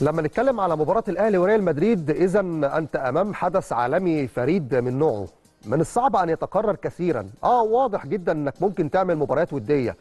لما نتكلم على مباراة الأهلي وريال مدريد إذا أنت أمام حدث عالمي فريد من نوعه. من الصعب أن يتكرر كثيرا. آه واضح جدا أنك ممكن تعمل مباريات ودية.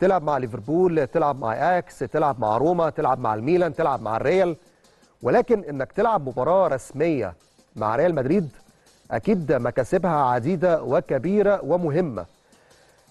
تلعب مع ليفربول تلعب مع أكس تلعب مع روما تلعب مع الميلان تلعب مع الريال. ولكن أنك تلعب مباراة رسمية مع ريال مدريد أكيد مكاسبها عديدة وكبيرة ومهمة.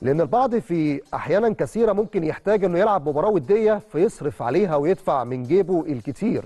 لأن البعض في أحيانا كثيرة ممكن يحتاج إنه يلعب مباراة ودية فيصرف عليها ويدفع من جيبه الكتير.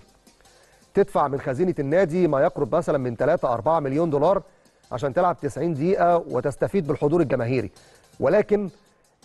تدفع من خزينة النادي ما يقرب مثلا من 3 4 مليون دولار عشان تلعب 90 دقيقة وتستفيد بالحضور الجماهيري. ولكن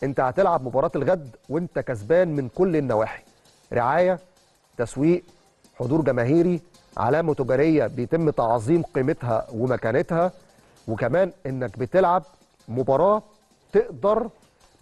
أنت هتلعب مباراة الغد وأنت كسبان من كل النواحي. رعاية تسويق حضور جماهيري علامة تجارية بيتم تعظيم قيمتها ومكانتها وكمان إنك بتلعب مباراة تقدر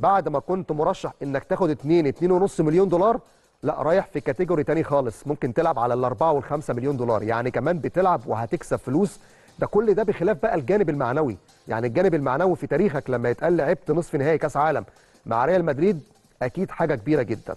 بعد ما كنت مرشح إنك تاخد 2 2.5 مليون دولار لا رايح في كاتيجوري تاني خالص. ممكن تلعب على الأربعة والخمسة مليون دولار. يعني كمان بتلعب وهتكسب فلوس. ده كل ده بخلاف بقى الجانب المعنوي. يعني الجانب المعنوي في تاريخك لما يتقال لعبت نصف نهائي كأس عالم مع ريال مدريد أكيد حاجة كبيرة جدا.